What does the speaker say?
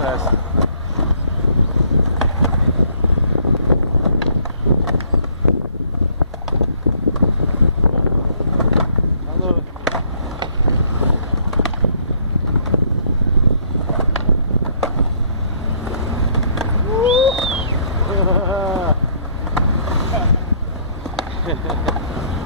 fast. Hello. Woo!